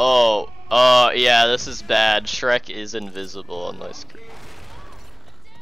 Oh, uh, yeah, this is bad. Shrek is invisible on my screen.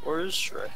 Where is Shrek?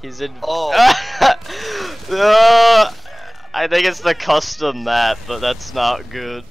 He's in. Oh. Uh, I think it's the custom map, but that's not good.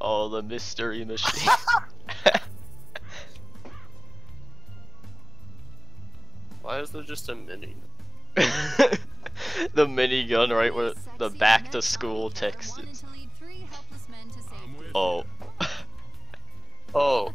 Oh, the mystery machine. Why is there just a mini? the minigun right where the back to school text is. Oh. Oh.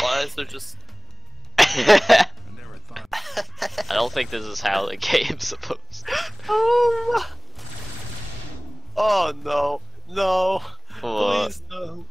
Why is there just I don't think this is how the game's supposed to. Oh Oh no. No. What? Please no.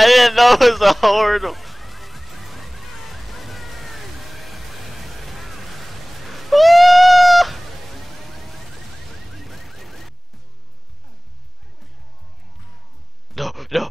I didn't know it was a horde. Ah! No, no.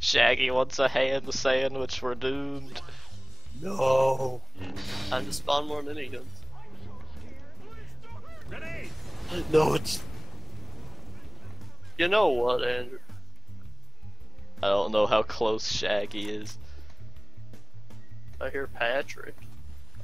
Shaggy wants a ham sandwich. We're doomed. No. Time to spawn more miniguns. No, it's. You know what, Andrew? I don't know how close Shaggy is. I hear Patrick.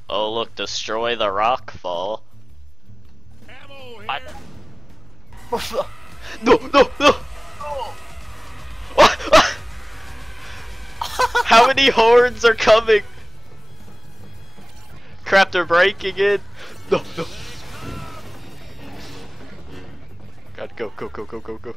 Oh look, destroy the rock fall. I... No, no, no! How many horns are coming? Crap, they're breaking in. No, no. God, go, go, go, go, go, go.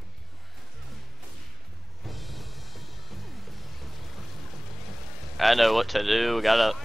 I know what to do. Got a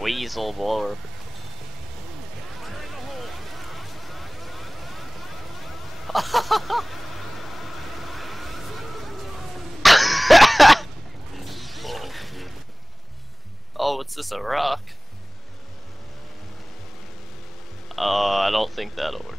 weasel blower. Oh, what's this, a rock? Uh, I don't think that'll work.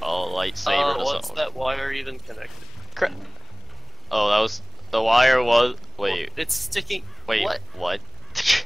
Oh, lightsaber Uh, what's that wire even connected? Crap. Oh, that was the wire was. Wait, It's sticking. wait, What? what?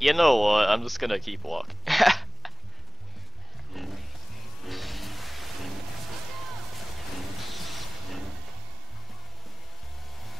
you know what? I'm just gonna keep walking.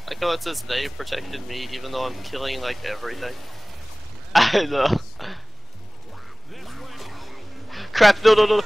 Like how it says they protected me, even though I'm killing like everything. I know. Crap! No, no, no!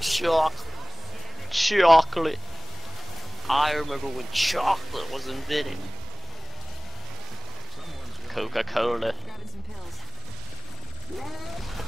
Shock. Chocolate. I remember when chocolate was invented. Coca Cola.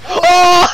Oh!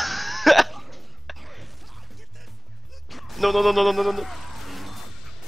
no, no, no, no, no, no, no.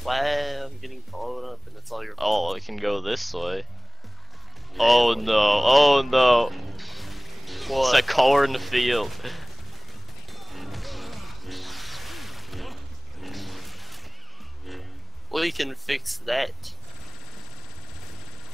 Wow, I'm getting blown up, and it's all your. Oh, it can go this way. Oh no, oh no. What? It's a cornfield. We can fix that.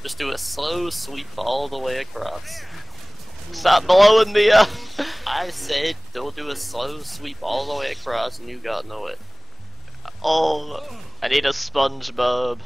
Just do a slow sweep all the way across. Stop blowing me up. I said don't do a slow sweep all the way across, and you got no it. Oh, I need a SpongeBob.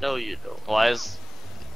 No, you don't. Why is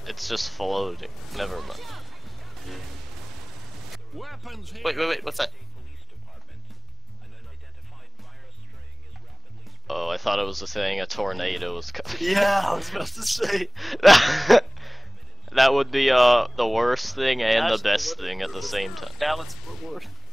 it's just floating? Never mind. Wait, wait, wait. What's that? Oh, I thought it was a thing. A tornado was coming. Yeah, I was about to say. that would be uh the worst thing and the best thing at the same time. Now it's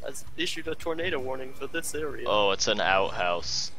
has issued a tornado warning for this area. Oh, it's an outhouse.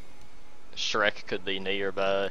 Shrek could be nearby.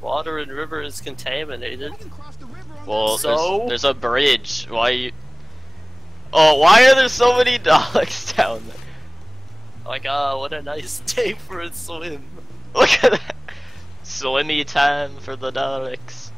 Water and river is contaminated. Well, So? there's, there's a bridge. Why you? Oh, why are there so many dogs down there? Like, ah, what a nice day for a swim. Look at that. Swimmy time for the Daleks.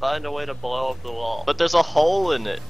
Find a way to blow up the wall. But there's a hole in it.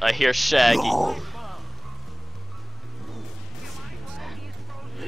I hear Shaggy. What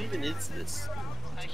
even is this?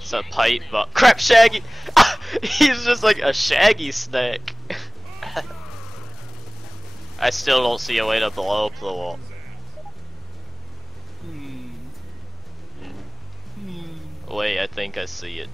It's a pipe but crap Shaggy! He's just like a Shaggy snake. I still don't see a way to blow up the wall. Hmm. Hmm. Wait, I think I see it.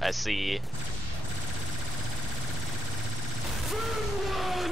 I see.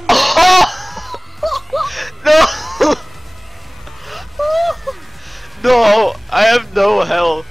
no! no! I have no health.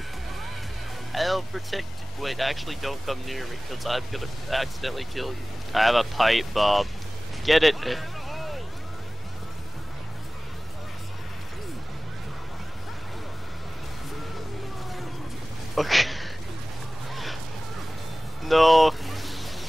I'll protect. you. Wait, actually, don't come near me because I'm gonna accidentally kill you. I have a pipe bomb. Get it? Okay. No.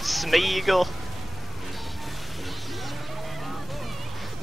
Smeagol.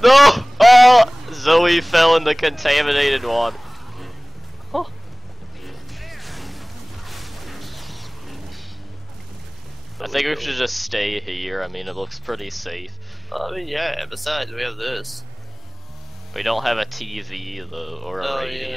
No! Oh! Zoe fell in the contaminated water. I think we should just stay here. I mean, it looks pretty safe. I mean, yeah. Besides, we have this. We don't have a TV though, or a Oh radio.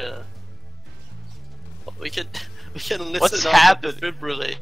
yeah. We can we can listen What's on happening? the defibrillator.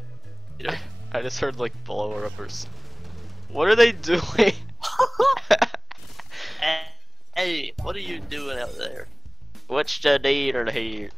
You know? I just heard like blower uppers. What are they doing? hey, what are you doing out there? What's the needle here?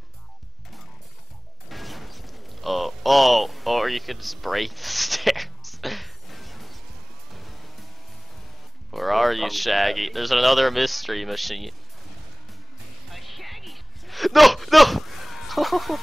Oh, oh, or you can just break the stairs. Where are you, Shaggy? There's another mystery machine. No, no!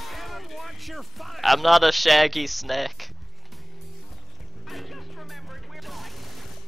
I'm not a Shaggy snack.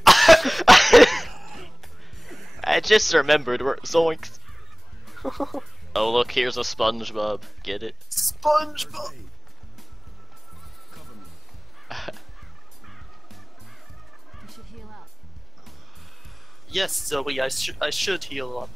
I just remembered we're zoinks. Oh look, here's a SpongeBob. Get it? SpongeBob. Yes, Zoe, I should I should heal up.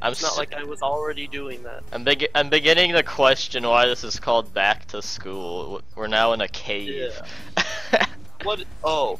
I'm It's not like I was already doing that. I'm beg I'm beginning to question why this is called back to school. We're now in a cave. What? Oh,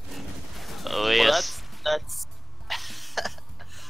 oh well, yes. that's that's.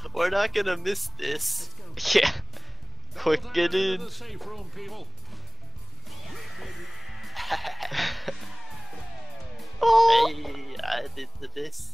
We're not gonna miss this. Yeah. Quick, get in. The safe room, oh. Hey, I did this.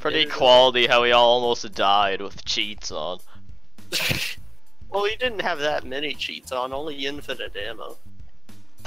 Pretty quality how we all almost died with cheats on. well, we didn't have that many cheats on, only infinite ammo.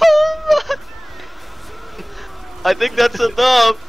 I think that's enough.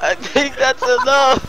I think that's enough.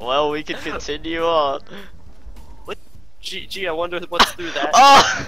well, we can continue on. What? Gee, gee, I wonder what's through that. Oh!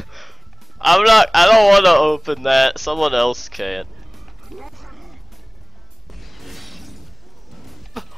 I'm not. I don't want to open that. Someone else can.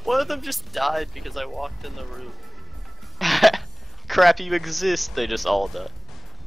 One of them just died because I walked in the room. Crap, you exist. They just all die.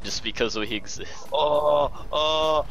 Just because we exist. Oh, oh.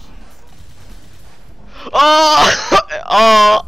Oh! oh!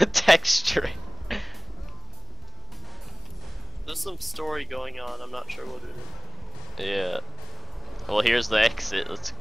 the texture. There's some story going on. I'm not sure what it is. Yeah. Well, here's the exit. Let's.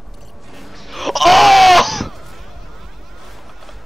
Oh!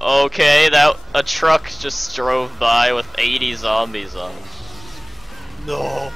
Okay, that a truck just drove by with 80 zombies on it. No.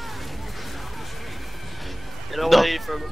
Get No. away from.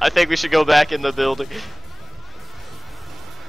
I think we should go back in the building.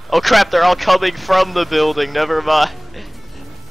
Oh crap, they're all coming from the building, never mind.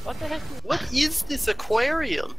What the heck? What is this aquarium?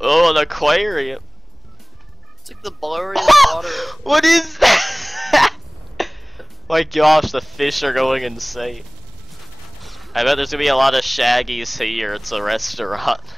Oh, an aquarium. It's like the blurriest water. what is that? My gosh, the fish are going insane. I bet there's gonna be a lot of shaggies here. It's a restaurant.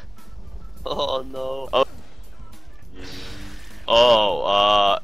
Oh no. Oh. Oh, uh,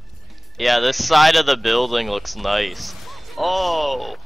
yeah, this side of the building looks nice. Oh.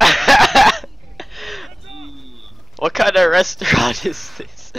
what kind of restaurant is this?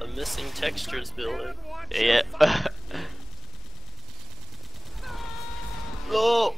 A missing textures building. yeah. No!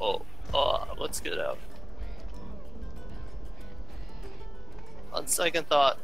oh, oh, let's get out. On second thought,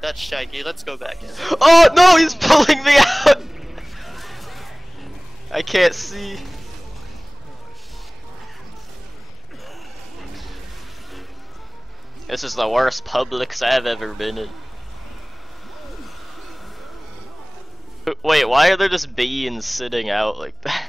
that's Shaggy, let's go back in. Oh no, he's pulling me out! I can't see. This is the worst Publix I've ever been in. Wait, why are there just beans sitting out like that?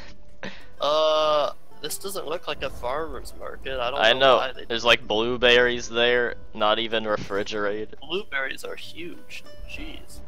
Uh, this doesn't look like a farmer's market. I don't I know, know. why they There's like blueberries there, not even refrigerated. Blueberries are huge. Jeez.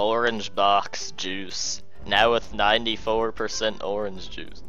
Orange box juice. Now with 94% orange juice.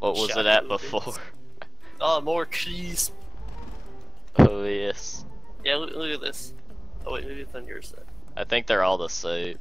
What was it at before? Oh, more cheese. Oh yes. Yeah, look, look at this. Oh wait, maybe it's on your side. I think they're all the same.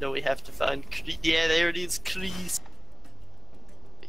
No, we have to find. Cre- yeah, there it is, crease.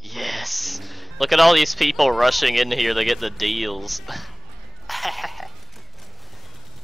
Yes. Look at all these people rushing in here to get the deals.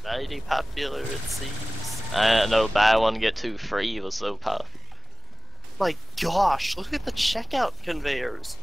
Mighty popular, it seems. I don't know, buy one get two free was so popular. My gosh, look at the checkout conveyors.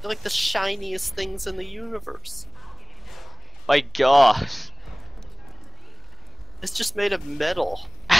They're like the shiniest things in the universe. My gosh. It's just made of metal.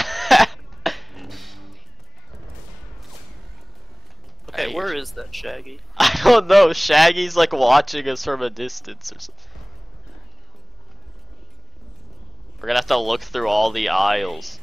Okay, I- where is that Shaggy? I don't know. Shaggy's like watching us from a distance or something. We're gonna have to look through all the aisles.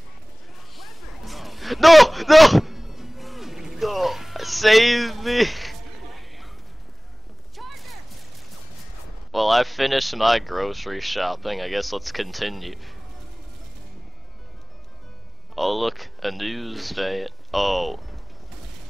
No! No! No. Save me! Well, I finished my grocery shopping. I guess let's continue. Oh, look, a news van. Oh.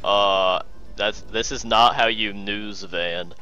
Uh, that's, this is not how you news van.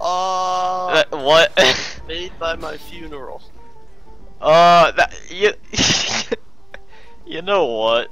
Uh, Uh, what? made by my funeral. uh, that, you, you know what?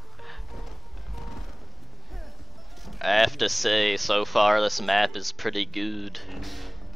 I have to say, so far this map is pretty good.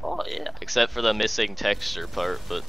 Oh yeah. Except for the missing texture part, but...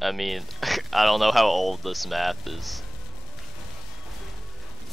I mean, I don't know how old this map is.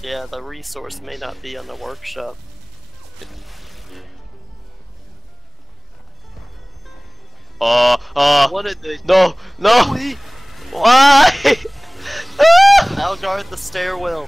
Yeah, the resource may not be on the workshop. Uh, uh, What did they no, no! Why? I'll guard the stairwell.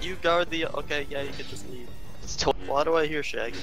You guard the. Okay, yeah, you can just leave. Why do I hear Shaggy?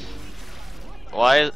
Why?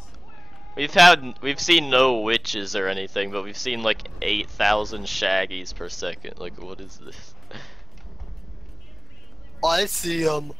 We've had we've seen no witches or anything, but we've seen like eight thousand shaggies per second. Like, what is this? I see him.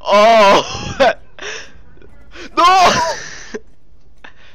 Oh no!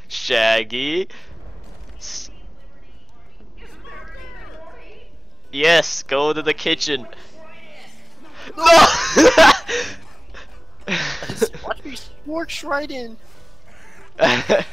Shaggy. S- Yes, go to the kitchen. No! Watch me scorch right in.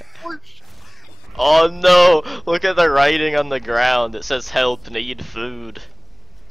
Oh no! Look at the writing on the ground. It says help, need food.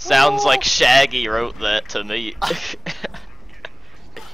Sounds Oh. like Shaggy wrote that to me. I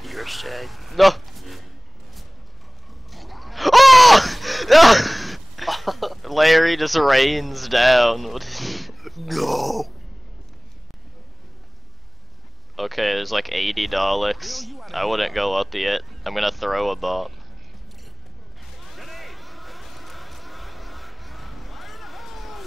hear Shaggy. no! Oh! No! Larry just rains down. No. okay, there's like 80 Daleks. I wouldn't go up yet. I'm gonna throw a bomb.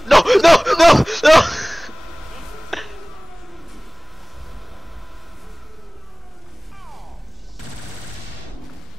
No! No! No! No!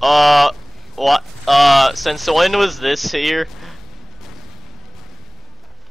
Uh, what? Uh, since when was this here?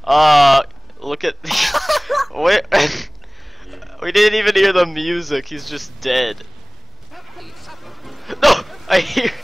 Uh, look at. Where? we didn't even hear the music. He's just dead. No, I hear.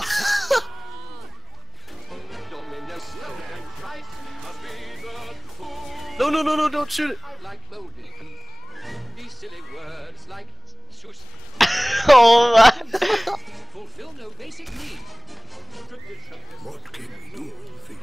No, no, no, no! Don't shoot it. like boldly These silly words like oh my. Fulfill no basic need. Tradition What can we do? Think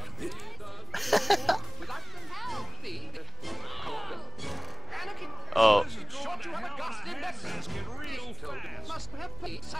without them help me. Anakin Oh. shot you have a ghastly message. Real told must have peace.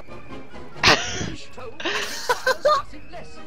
told nothing less.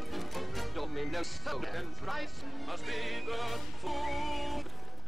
Domino so and rice must be the food.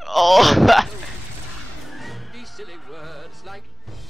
Oh. These silly words like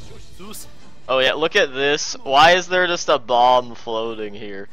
sus Zeus. oh yeah. Look at this. Why is there just a bomb floating here?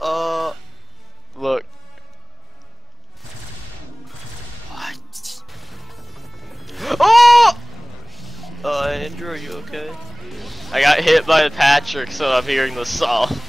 Uh. Look. What? Oh! Uh, Andrew, are you okay? I got hit by Patrick, so I'm hearing the song.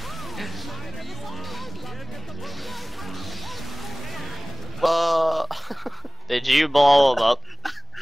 Uh, Did you blow him up?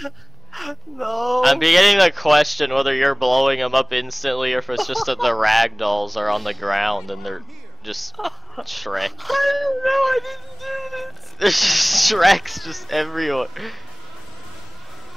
no. I'm beginning to question whether you're blowing them up instantly or if it's just that the ragdolls are on the ground and they're just Shrek. I don't know. I didn't do this. There's Shreks just everywhere.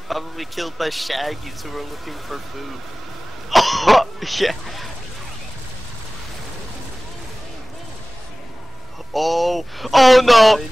Probably killed by shaggies who were looking for food. Oh, yeah. Oh. Oh no! mind.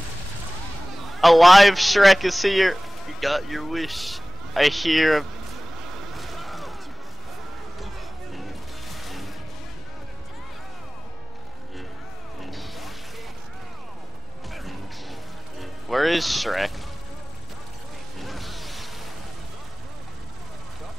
A live Shrek is here. You got your wish. I hear Where is Shrek?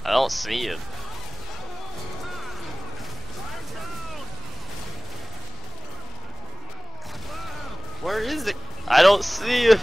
I don't see him. Where is it? I don't see him.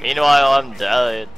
Meanwhile, I'm dying.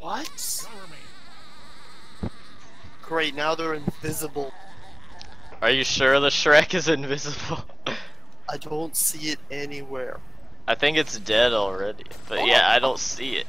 What? Great, now they're invisible. Are you sure the Shrek is invisible? I don't see it anywhere. I think it's dead already. But yeah, I don't see it.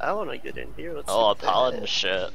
I want to get in here. Let's Oh, a what they paladin ship.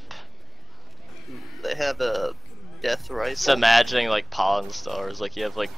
They have a death rifle. Just imagining like pawn stars, like you have like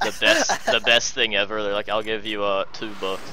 the best, the best thing ever. They're like, I'll give you uh two bucks.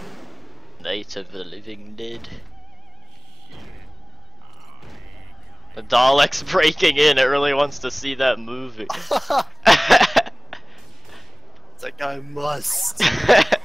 Night of the Living Dead. The Dalek's breaking in. It really wants to see that movie. It's like I must.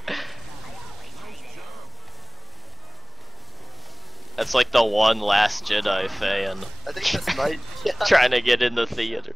That's like the one Last Jedi fan I think this might. Yeah. trying to get in the theater.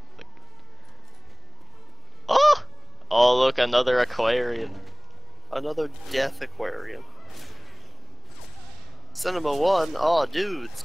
Oh! Oh, look, another aquarium. Another death aquarium. Cinema One. Oh, dudes.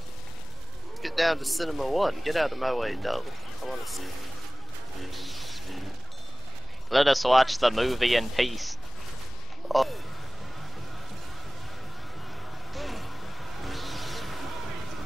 Let's get down to Cinema One. Get out of my way, no. I want to see. Let us watch the movie in peace. Oh.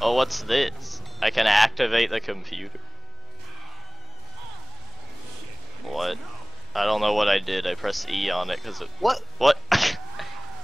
Oh, what's this? I can activate the computer. What? I don't know what I did. I pressed E on it because it. What? What?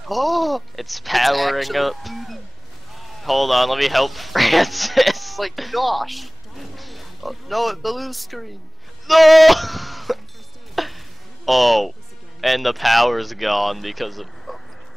Oh! it's powering actually up. Hold on, let me help Francis. Like, gosh! Oh, no, it blue screen. No! Oh, and the power's gone because of.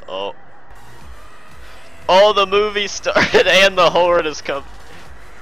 Oh. Oh, the movie started and the horde has come.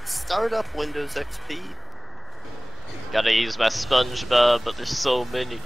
Start up Windows XP. Gotta use my SpongeBob, but there's so many.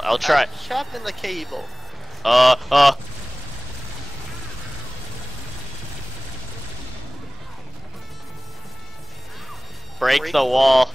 I'll try. In the cable. Uh, uh. Break, Break the wall.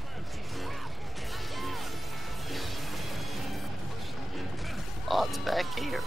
Oh, it's back here.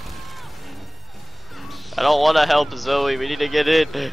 I don't want to help Zoe. We need to get in.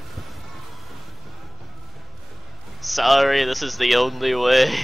Sorry, this is the only way.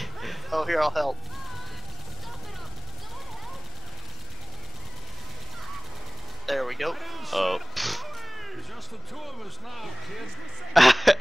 Oh, here, I'll help. There we go. Oh. Just the two of us now.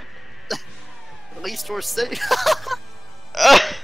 At least we're safe.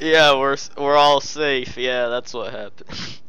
yeah, we're we're all safe. Yeah, that's what happened.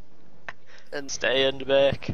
and Stand back.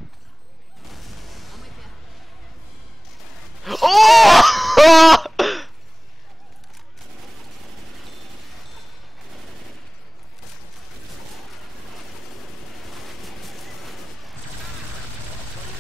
Oh!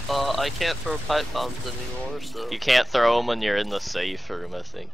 uh, I can't throw pipe bombs anymore, so. you can't throw them when you're in the safe room. I think.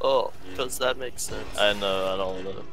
Oh, because that makes sense. I know. I don't know.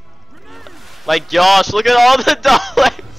My gosh! Look at all the dogs.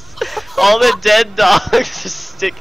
All the dead dogs just stick.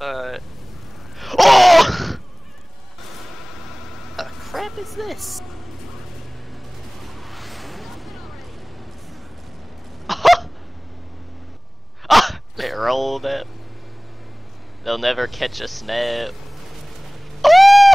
Alright. oh! The crap is this? Ah, they rolled it. They'll never catch a snap. Oh!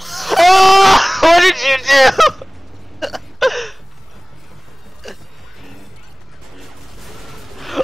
Oh! What did you do?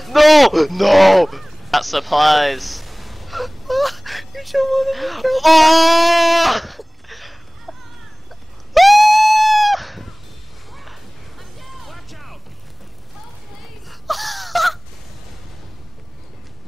No! No! That supplies. you should want to Oh!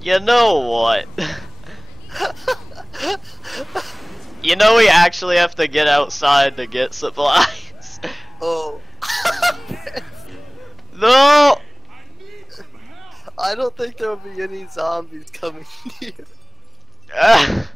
You know what? you know we actually have to get outside to get supplies. oh. no! I don't think there'll be any zombies coming here. I ah.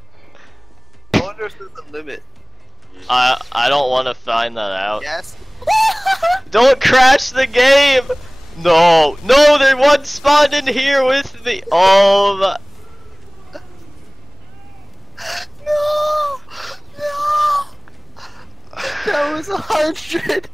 I wonder if there's a limit. I I don't want to find that out. Yes. Don't crash the game! No, no, there one spawned in here with me. Oh um. my. No! No! That was a hundred!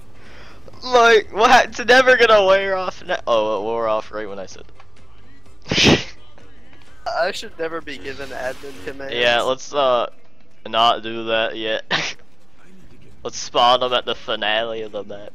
Like, what? It's never gonna wear off now. Oh, it wore off right when I said. I should never be given admin commands. yeah, let's uh, not do that yet. let's spawn them at the finale of the map.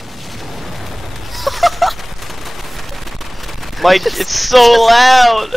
Mike, it's so loud.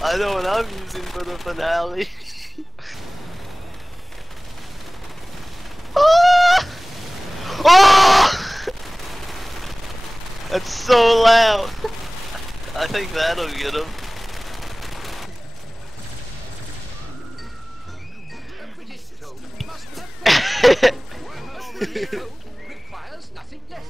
I know what I'm using for the finale. Ah! That's so loud. I think that'll get him. requires nothing less.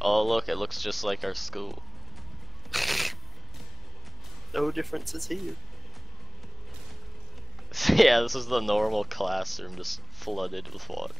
oh look, it looks just like our school. No differences here. yeah, this is the normal classroom, just flooded with water.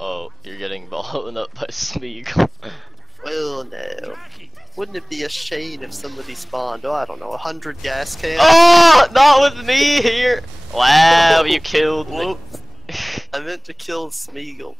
Oh, you're getting blown up by Smeagol. Well, no. Wouldn't it be a shame if somebody spawned, oh, I don't know, a hundred gas cans? oh, not with me here. Wow, you killed me. I meant to kill Smeagol.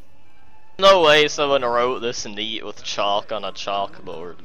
no way someone wrote this neat with chalk on a chalkboard.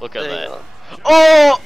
Look at Hang that. on. Oh!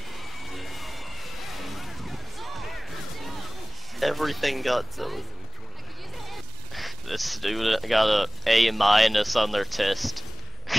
Everything got zoned. This student got a A minus on their test.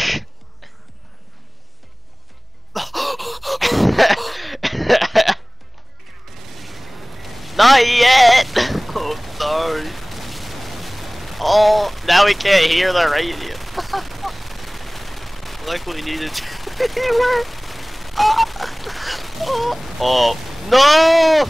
Not yet! oh, sorry. Oh, now we can't hear the radio. Like we needed to. Oh, no!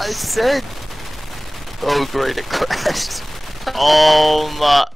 I said. Oh, great, it crashed. Oh my.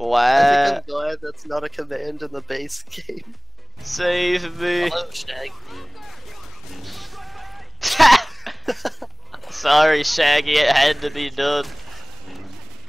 I Wow. think I'm glad that's not a command in the base game. Save me. Hello, Shag. Sorry, Shaggy, it had to be done.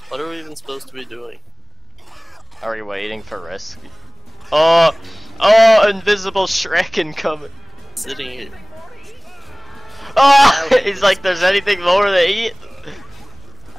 What are we even supposed to be doing? Are we waiting for rescue? Oh, oh, invisible Shrek incoming. Sitting here. Oh, he's like, there's anything more to eat?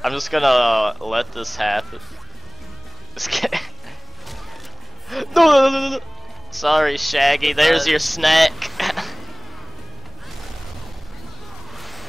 I'm just gonna uh, let this happen. No, no, no, no, no. Sorry, Shaggy, there's your snack.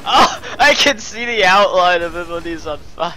oh, I can see the outline of him when he's on fire.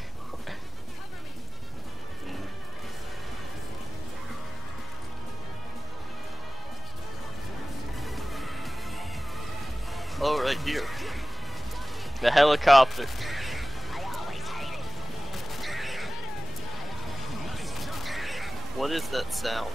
Oh, right here. The helicopter. What is that sound?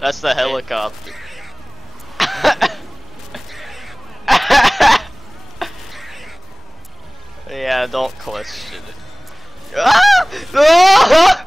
That's the helicopter. yeah, don't question it. Ah!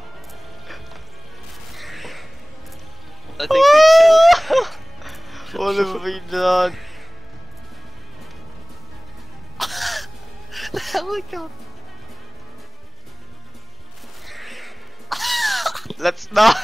I think we killed. what have we done? Helicopter. That's not.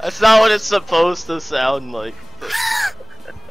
That's not what it's supposed to sound like.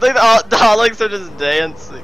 like the, the are just dancing.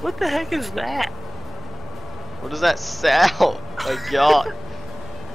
What the heck is that? What does that sound? My God.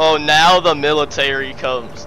Oh, now the military comes.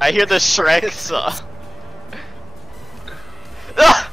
I hear the Shrek song. Ah!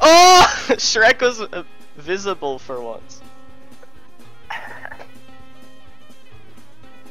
oh! Shrek was uh, visible for once.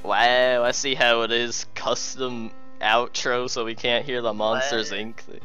Wow, I I see how it is custom outro so we can't hear the Monsters What? Inc. thing.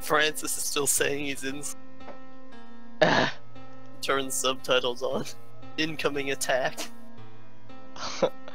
Francis is still saying he's in. Turn subtitles on incoming attack.